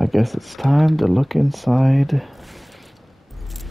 I guess it's time to look inside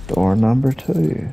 door number two.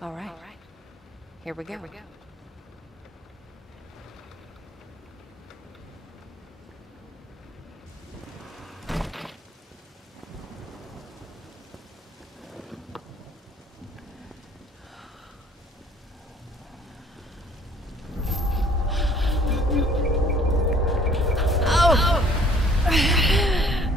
All right. Here we go. This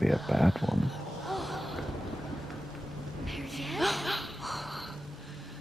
looks like it'll be a bad one.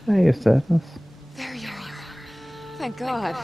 Hey, Sadness. There you are. Thank God.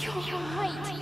You're right.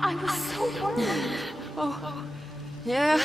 I was so worried. Oh, yeah.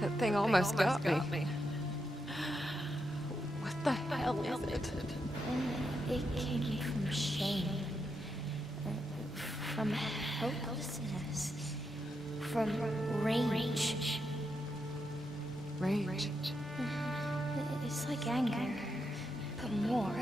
That thing almost got me. Rage. It's like anger, but more.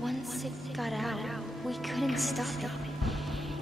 Once it got out, we couldn't stop it.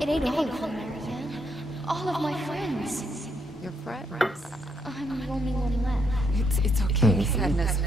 It ate all of them, Marianne. All of my friends. Your friends. I'm the only one left. It's it's okay, mm. sadness.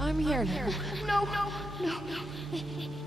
I'm here now. No, no, no.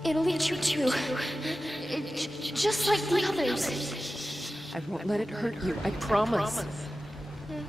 It'll eat you too. It, j- just like the others. I won't let it hurt you. I promise. Mm.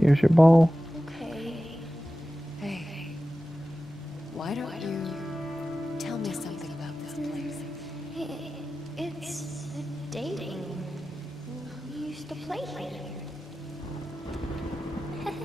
Here's your ball. Okay. Hey, why don't you tell me something about this place? I- It's a dating. We used to play here.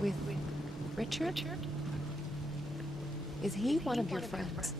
With Richard? Is he one of your friends?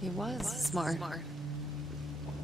He was smart. smart.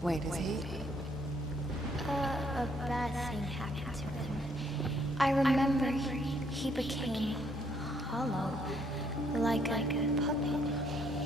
Wait, is he? Uh, a bad thing happened to him. I remember he became hollow, like a puppet.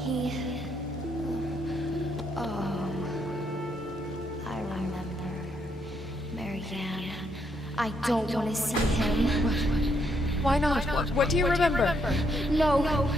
He. Oh. I remember. Marianne. I don't want to see him. Why not? What, what do you remember? No.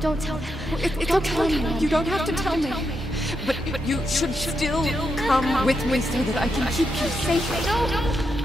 Don't tell him. It, it's Don't tell okay. anyone. You don't have to tell me. But, but you should still come with me so that I can keep you safe. No,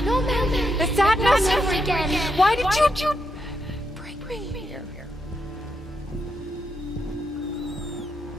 no, Marianne. The sadness. No, never again. Why did you, you bring me here?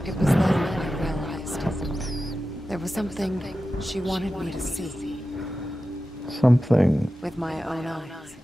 It was then that I realized there was something she wanted me to see Something with my own eyes.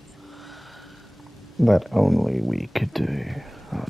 that only we could do. uh,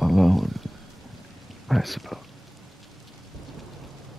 alone, I suppose.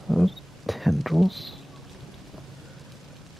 Those tendrils?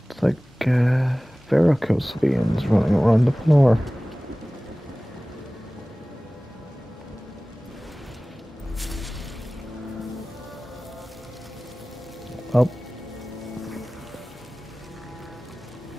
It's like uh, varicose veins running around the floor. Well,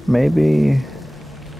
maybe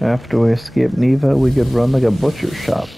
after we escape Niwa, we could run like a butcher shop.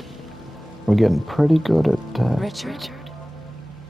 We're getting pretty good at uh, Richard,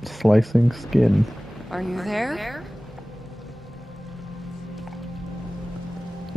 slicing skin. are you there?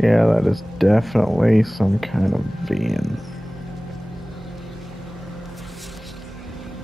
Yeah, that is definitely some kind of vein.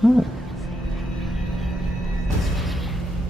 Huh.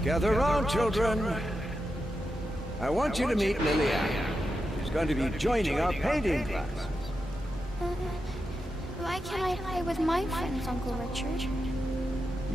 Gather round, children. I want you to meet Liliana. She's going to be joining our painting class. Uh, why can't I play with my friends, Uncle Richard?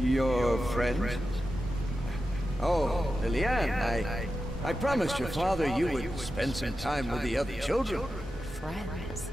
Your friend? Oh, Liliane, I, I promised your father you would spend some time with the other children. Friends.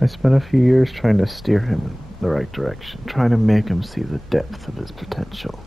I spent a few years trying to steer him in the right direction, trying to make him see the depth of his potential.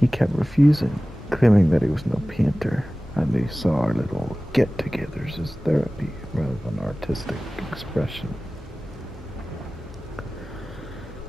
He kept refusing, claiming that he was no painter, and they saw our little get-togethers as therapy rather than artistic expression.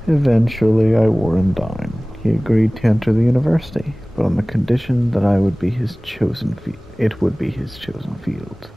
Eventually, I wore him down. He agreed to enter the university, but on the condition that I would be his chosen field. It would be his chosen field.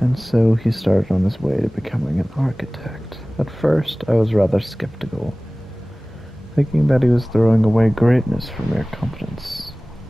And so he started on his way to becoming an architect. At first, I was rather skeptical, thinking that he was throwing away greatness for mere competence.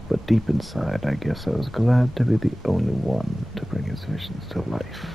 But deep inside, I guess I was glad to be the only one to bring his visions to life.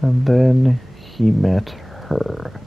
And then he met her.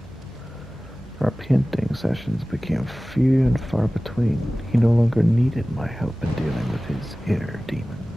Our painting sessions became few and far between. He no longer needed my help in dealing with his inner demons.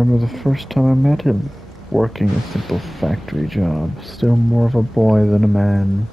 Remember the first time I met him, working a simple factory job, still more of a boy than a man.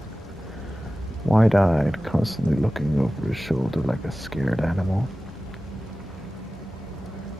Wide eyed, constantly looking over his shoulder like a scared animal.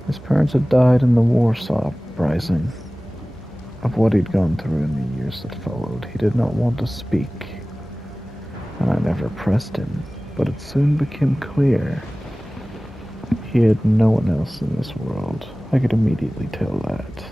His parents had died in the Warsaw Uprising. Of what he'd gone through in the years that followed, he did not want to speak, and I never pressed him, but it soon became clear he had no one else in this world. I could immediately tell that.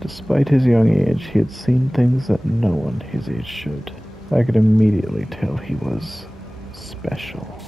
Despite his young age, he had seen things that no one his age should. I could immediately tell he was special.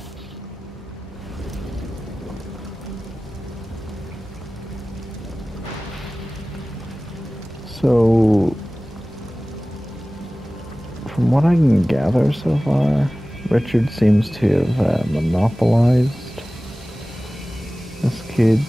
So, from what I can gather so far, Richard seems to have uh, monopolized this kid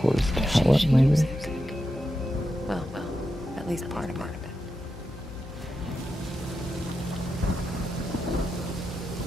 for his talent, maybe. Music. Well, at least part of it.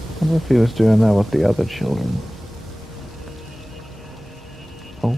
I wonder if he was doing that with the other children. Oh,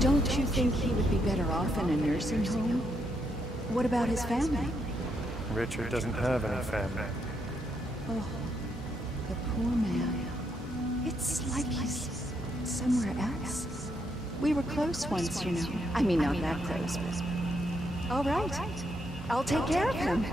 Don't you think he would be better off in a nursing home? What about his family? Richard doesn't have any family. Oh, the poor man. It's like he's somewhere else. We were close once, you know. I mean, not that close, but... All right. I'll take care of him.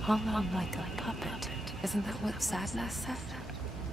Hung on like a puppet. Isn't that what sadness said?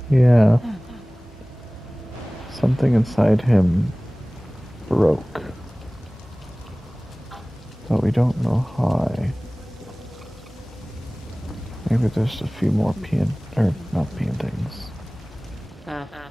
yeah. Something inside him broke. But we don't know why. Maybe there's a few more paint, or not paintings. Uh-huh.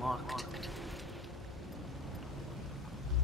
Locked.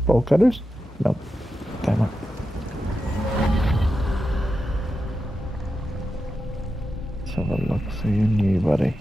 Bolt cutters? Nope. Damn it. Let's have a look. See you, buddy.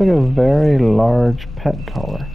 Like a very large pet collar.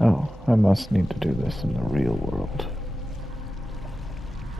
Oh, I must need to do this in the real world.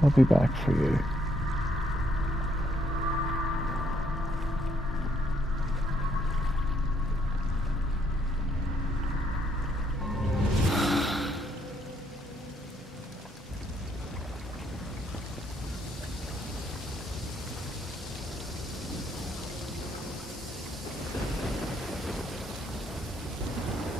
I'll be back for you.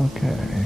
Okay.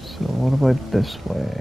So what about this way?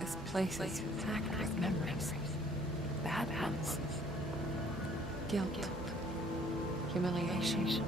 This place is packed with memories. Bad ones. Guilt. Humiliation.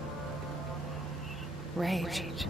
Rage.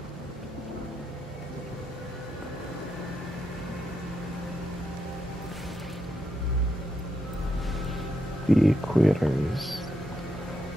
The equators.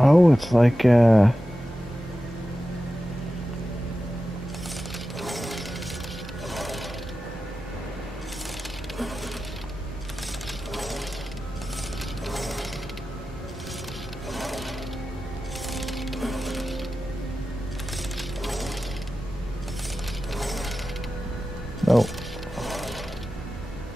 Oh, it's like uh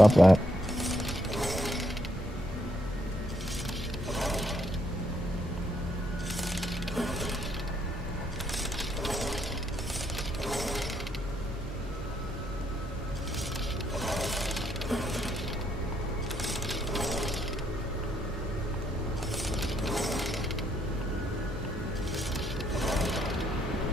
Stop that.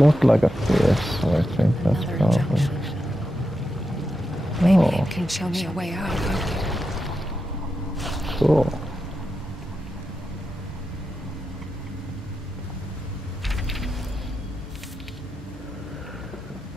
Looked like a face, so I think that's Another probably. Maybe Oh, it can show me a way out. cool.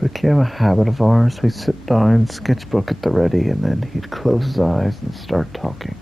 Became a habit of ours. We'd sit down, sketchbook at the ready, and then he'd close his eyes and start talking.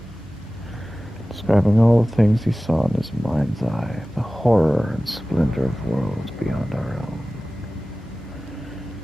Describing all the things he saw in his mind's eye, the horror and splendor of worlds beyond our own.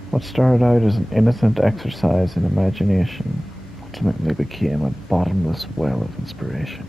What started out as an innocent exercise in imagination ultimately became a bottomless well of inspiration.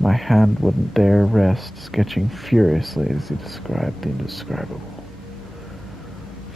My hand wouldn't dare rest, sketching furiously as he described the indescribable.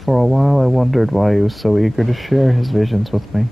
For a while I wondered why he was so eager to share his visions with me.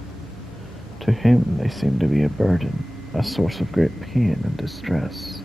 To him they seemed to be a burden, a source of great pain and distress.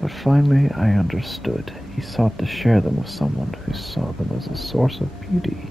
But finally I understood. He sought to share them with someone who saw them as a source of beauty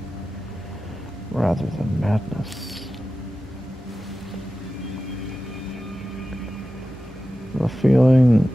rather than madness. The feeling.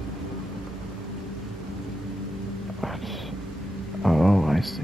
Oh, I see.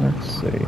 Let's see.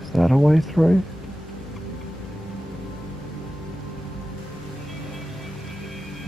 Is that a way through?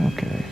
Okay.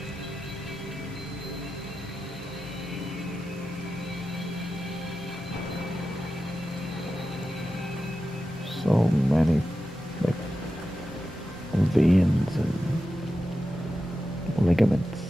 So many like veins and ligaments.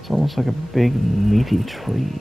It's almost like a big meaty tree,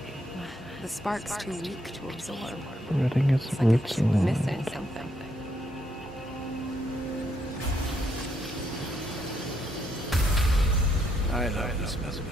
spark's too weak to absorb. spreading its It's like it's missing something. I love this movie.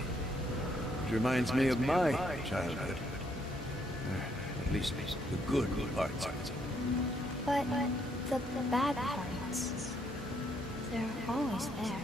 It reminds me of my childhood. At least the good parts of it. But the, the bad parts, they're always there.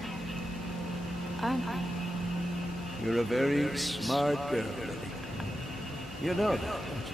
Aren't they? You're a very smart girl, Lily. You know that, don't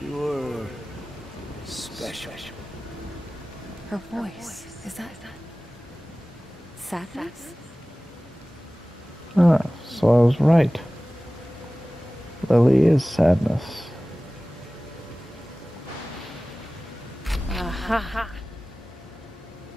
you? You're special. Her voice, is that sadness? Ah, so I was right. Lily is sadness.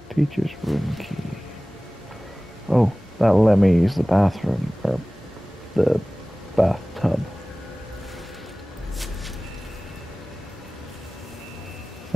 Teacher's room key. Oh, that let me use the bathroom, or the bathtub.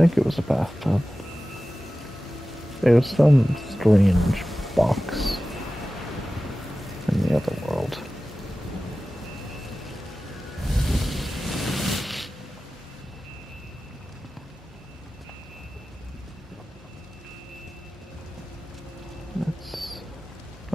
Think it was a bathtub. It was some strange box in the other world.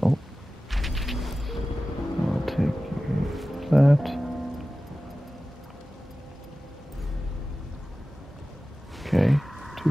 Oh. I'll take that.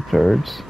Two thirds.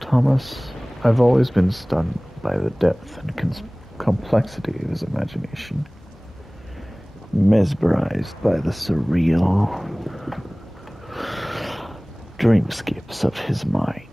Thomas, I've always been stunned by the depth and complexity of his imagination. Mesmerized by the surreal dreamscapes of his mind.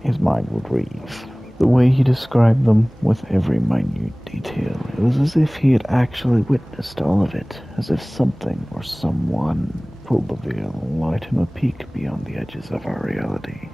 His mind would weave. The way he described them with every minute detail, it was as if he had actually witnessed all of it, as if something or someone pulled the veil and allowed him a peek beyond the edges of our reality.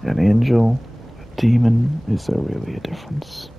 An angel, a demon, is there really a difference?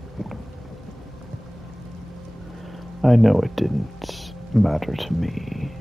I know it didn't matter to me.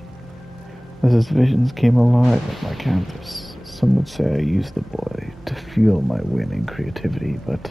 As his visions came alive on my canvas, some would say I used the boy to fuel my winning creativity, but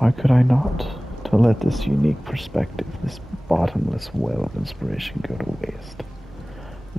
how could I not? To let this unique perspective, this bottomless well of inspiration go to waste.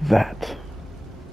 That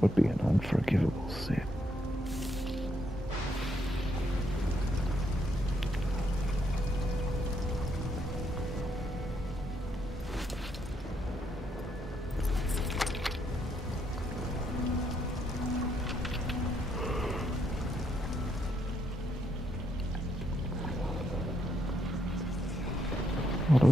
would be an unforgivable sin.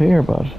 Here, bud?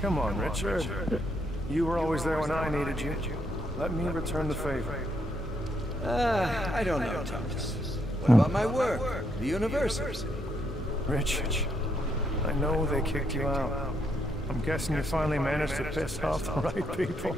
Come on, Richard. You were always there when I needed you. Let me return the favor. Ah, I don't know, Thomas. What about my work? The university? Richard, I know they kicked you out. I'm guessing you finally managed to piss off the right people.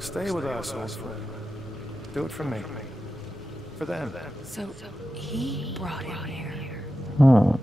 Stay with us, old friend. Do it for me. For them. So he brought him here. Huh.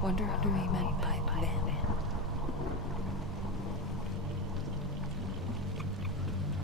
Wonder who he meant by them.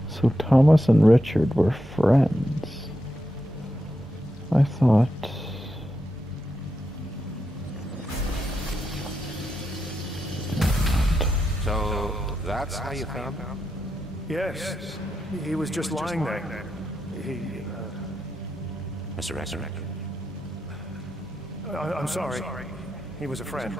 So Thomas and Richard were friends. I thought. So that's how you found him? Yes. He was just lying there. He... Uh, Mr. Exner? I, I'm sorry. He was a friend.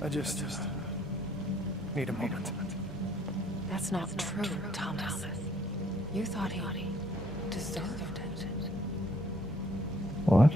I just... need a moment. That's not true, Thomas. You thought he deserved it. What?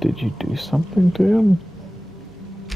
Did you do something to him?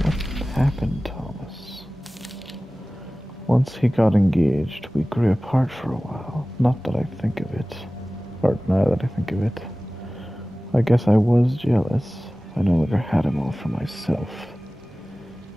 What happened, Thomas? Once he got engaged, we grew apart for a while. Not that I think of it. Or now that I think of it. I guess I was jealous. I no longer had him all for myself.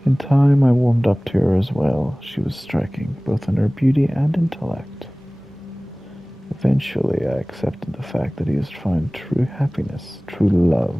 In time, I warmed up to her as well. She was striking, both in her beauty and intellect. Eventually, I accepted the fact that he has found true happiness, true love.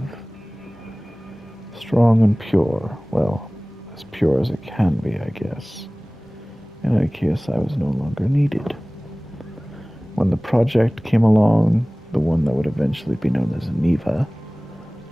Strong and pure, well, as pure as it can be, I guess. In any case, I was no longer needed. When the project came along, the one that would eventually be known as Niwa,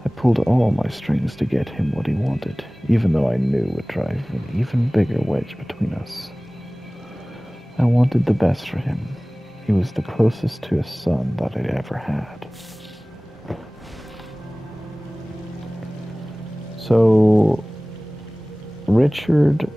I pulled all my strings to get him what he wanted, even though I knew it would drive an even bigger wedge between us. I wanted the best for him. He was the closest to a son that I'd ever had. So, Richard,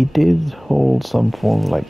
he did hold some form of like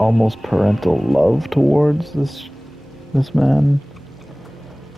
almost parental love towards this this man.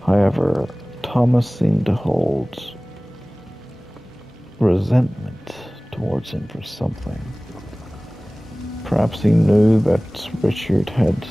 However, Thomas seemed to hold resentment towards him for something. Perhaps he knew that Richard had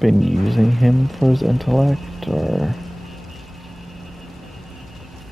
been using him for his intellect, or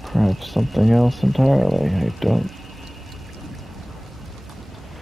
perhaps something else entirely. I don't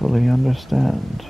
fully understand.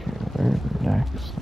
Okay, where next?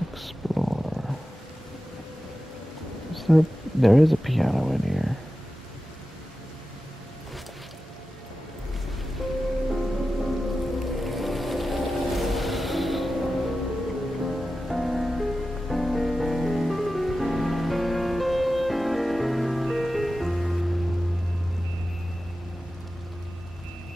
Explore. Is there? There is a piano in here.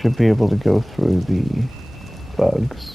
Should be able to go through the bugs.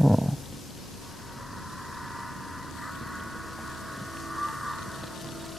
Oh.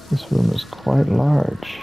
This room is quite large.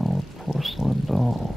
Oh, porcelain doll.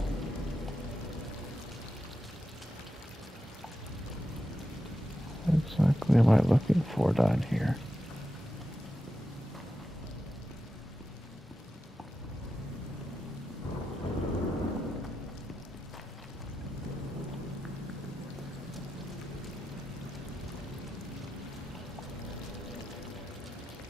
What exactly am I looking for down here?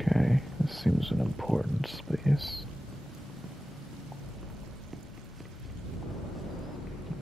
Okay, this seems an important space.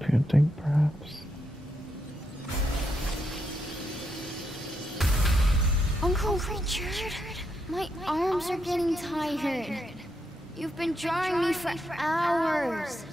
Painting, perhaps? Uncle Richard? My arms are getting tired. You've been drawing me for hours.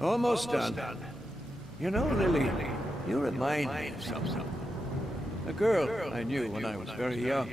Almost done. You know, Lily, you remind me of something. A girl I knew when I was very young.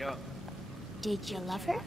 Did you love her?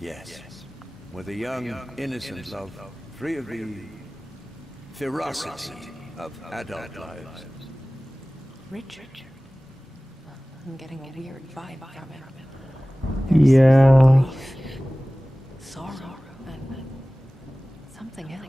Yes. With a young, innocent love, free of the ferocity of adult lives. Richard. I'm getting a weird vibe from him. Yeah. Grief, sorrow, and something else.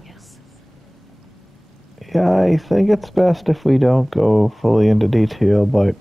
Yeah, I think it's best if we don't go fully into detail about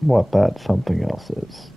what that something else is.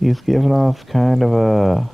He's giving off kind of a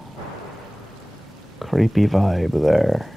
creepy vibe there.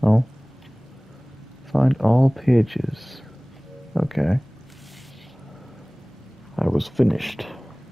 Oh. Find all pages. Okay. I was finished.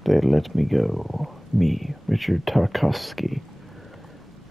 They let me go. Me, Richard Tarkovsky,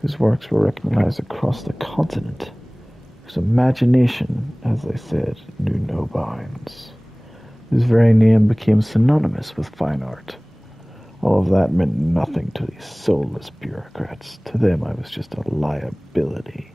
whose works were recognized across the continent, whose imagination, as they said, knew no bounds, whose very name became synonymous with fine art. All of that meant nothing to these soulless bureaucrats. To them, I was just a liability,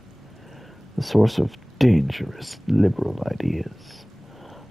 the source of dangerous liberal ideas.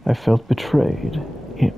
I felt betrayed,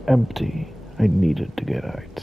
empty. I needed to get out,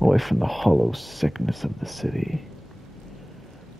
away from the hollow sickness of the city.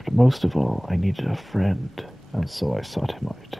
But most of all, I needed a friend, and so I sought him out.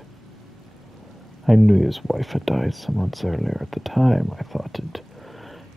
I knew his wife had died some months earlier. At the time, I thought it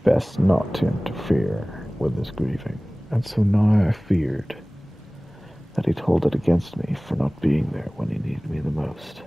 best not to interfere with his grieving, and so now I feared that he'd hold it against me for not being there when he needed me the most.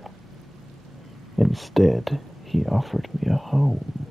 Instead, he offered me a home.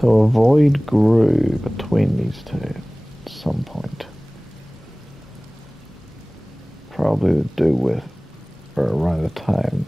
So a void grew between these two at some point. Probably to do with, or around the time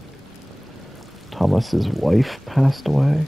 Thomas's wife passed away.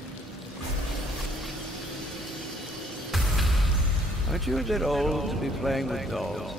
Aren't you a bit old to be playing with dolls?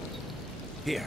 Here,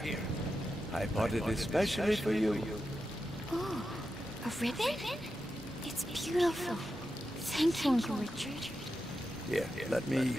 I bought it especially for you. Oh, a ribbon? It's beautiful. Thank you, Uncle Richard. Here, let me...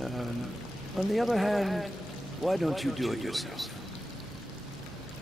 Um, on the other hand, why don't you do it yourself?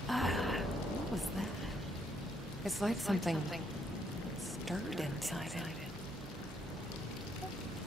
What was that? It's like something stirred inside him.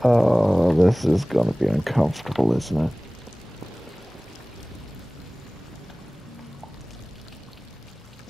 Oh, this is gonna be uncomfortable, isn't it?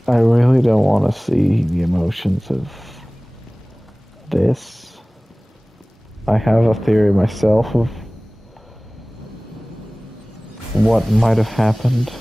I really don't want to see the emotions of this. I have a theory myself of what might have happened.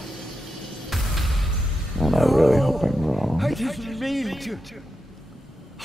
And I really hope I'm wrong. I didn't mean to...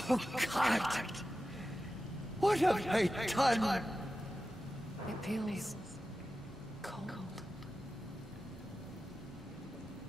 Oh, God! What have I done? It feels cold.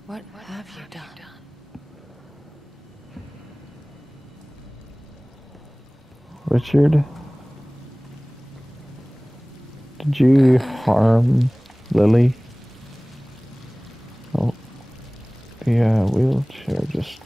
What have you done? Richard? Did you harm Lily? Oh, the uh, wheelchair just.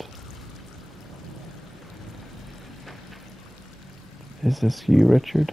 Is this you, Richard?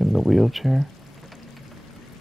In the wheelchair?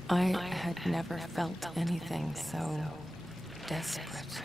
I had never felt anything so desperate.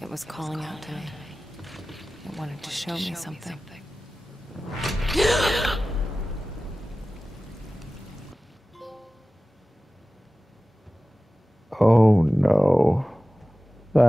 It was calling out to me. It wanted to show me something.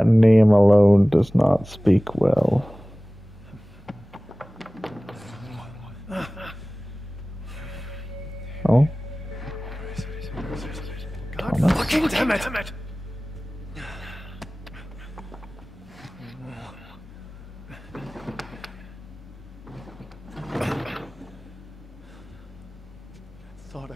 That name alone does not speak well.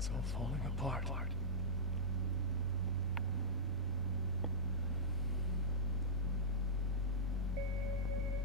It's all falling apart.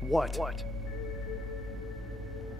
What? What?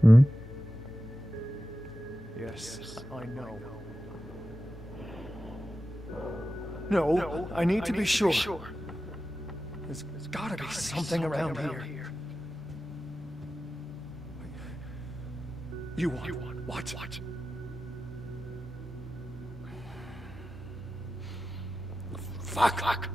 Hmm? Yes, I know. No, I need to be sure. There's gotta be something around here. You want you want what? what? Fuck! Fuck!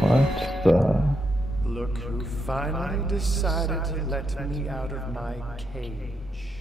What the? Look who finally decided to let me out of my cage.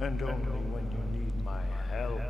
And only when you need my help.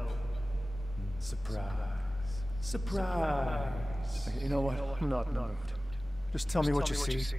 Surprise. Surprise. You know what? I'm not in the mood. Just tell me what you see.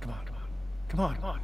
Come on. Come on. Come on.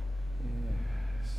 Yes.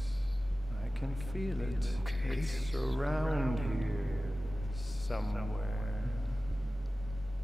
I can feel it. Okay. It's around here. Somewhere.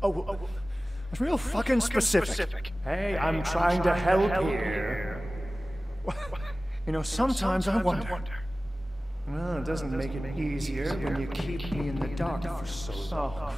Oh, oh, it's real fucking specific. Hey, I'm trying to help here. You know, sometimes I wonder. Well, it doesn't make it easier when you keep me in the dark for so long.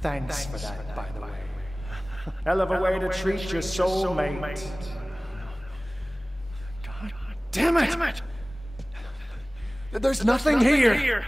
Thanks for that, by the way. Hell of a way to treat your soulmate. God damn it! There's nothing here.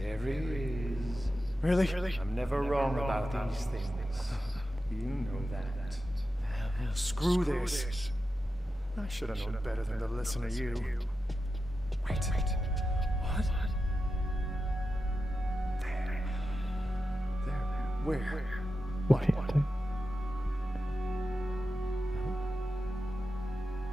There is. Really? I'm never wrong about these things. You know that. Well, screw this. I should have known better than to listen to you. Wait. wait. What? There. There. Where? What? What?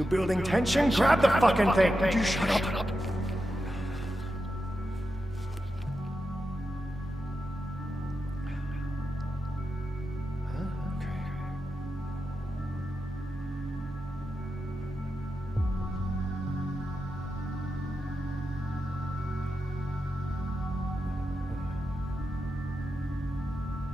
You building tension? Grab the fucking thing! Would you shut up?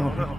No, no.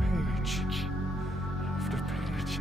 Page. After page.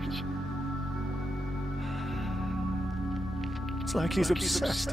It's like he's obsessed.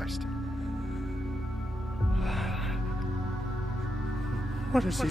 What is he?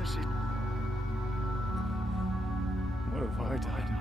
What have I done?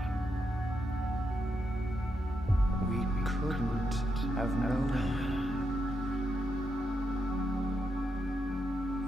We couldn't have known.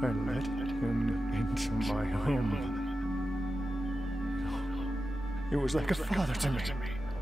I let him into my home. It was like a father to me.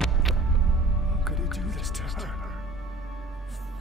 How could he do this to her?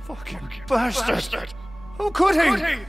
Fucking bastard! How could he?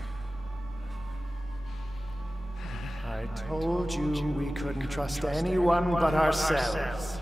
I told you we couldn't trust anyone but ourselves.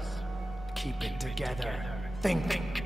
Keep it together. Think.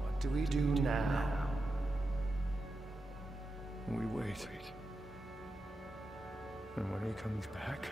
What do we do now? We wait. And when he comes back,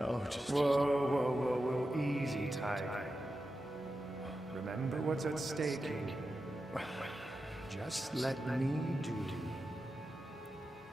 oh, just whoa, whoa, whoa, whoa, easy, Tiger. Remember what's at stake here. Just let me do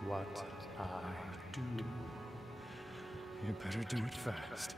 what I do. You better do it fast.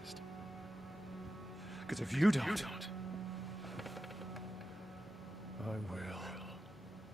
Because if you don't, I will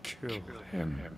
kill him.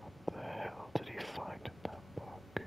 What the hell did he find in that book?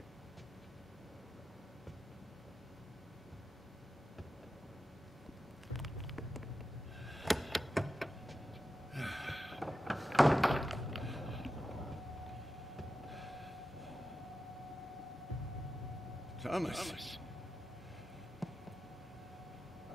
Thomas.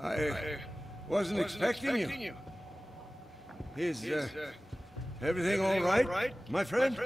I wasn't expecting you. Is uh, everything all right, my friend?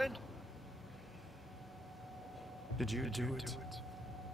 Did you do it,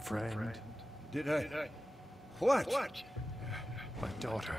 friend? Did I? What? My daughter.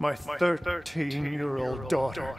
My 13-year-old daughter.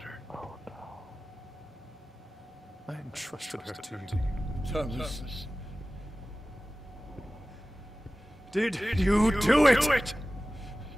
I entrusted her to you. Thomas. Did you do it?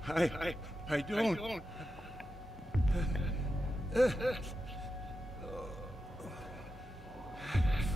I, I I don't.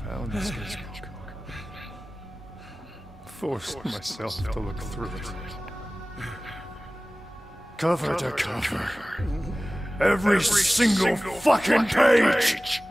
Found this sketchbook. Forced myself to look through it. Cover to cover. Every single fucking page! Tell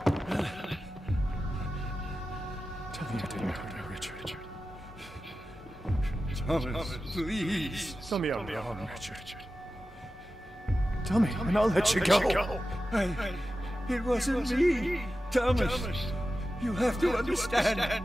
Thomas, please. Tell me I'm wrong, Richard. Tell me, and I'll let you go. I, it wasn't me. Thomas, you have to understand.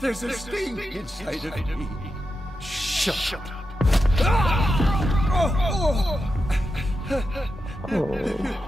There's a sting inside of me. Shut up. Oh. You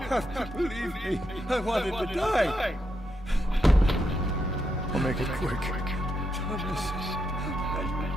have to believe me. I wanted to die. I'll make it quick. Thomas,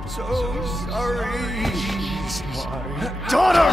so sorry. My daughter!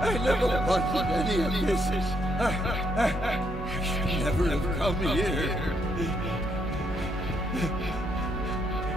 I never wanted any of this. I, I, I should never have come here.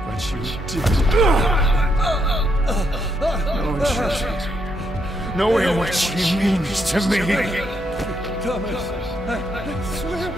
But you did. Knowing she, knowing what she means to me. Thomas, I, I swear,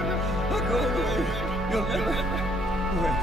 I'll go away. You'll never. Wait,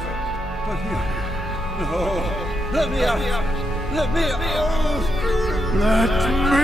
but you. No, let me out. Let me out. Let me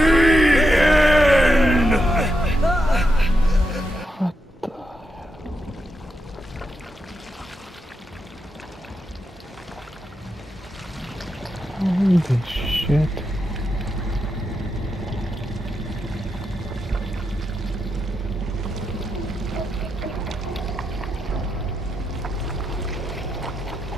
in!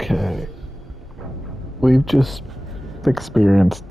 Okay. We've just experienced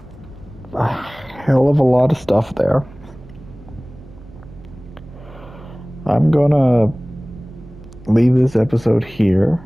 a hell of a lot of stuff there. I'm gonna leave this episode here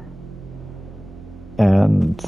and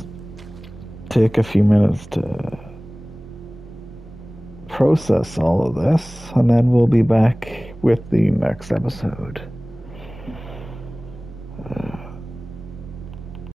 take a few minutes to process all of this, and then we'll be back with the next episode.